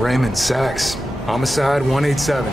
Raymond Saxx. Homicide 187.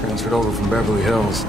Transferred over from Beverly Hills.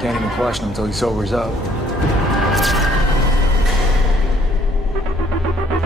Can't even question him until he sobers up.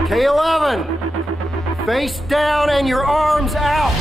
K11, face down and your arms out.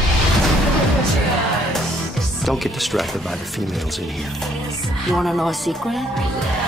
Don't get distracted by the females in here. You wanna know a secret?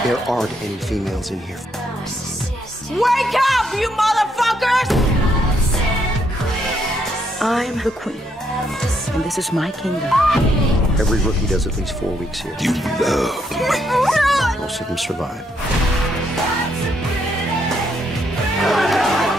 There aren't any females in here. Wake up, you motherfuckers! I'm the queen, and this is my kingdom. Every rookie does at least four weeks here. You love Most of them survive.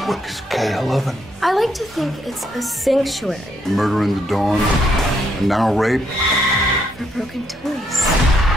What's K11? I like to think it's a sanctuary Murder in the dawn, and now rape. for broken toys.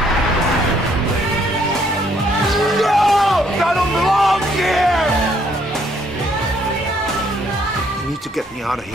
to get me out of here.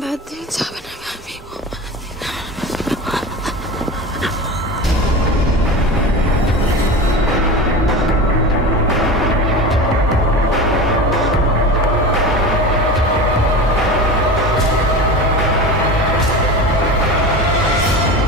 Bad things happen to bad people.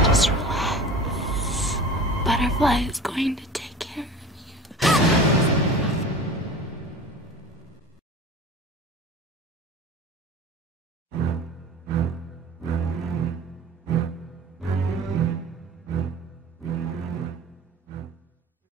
Just relax. Butterfly is going to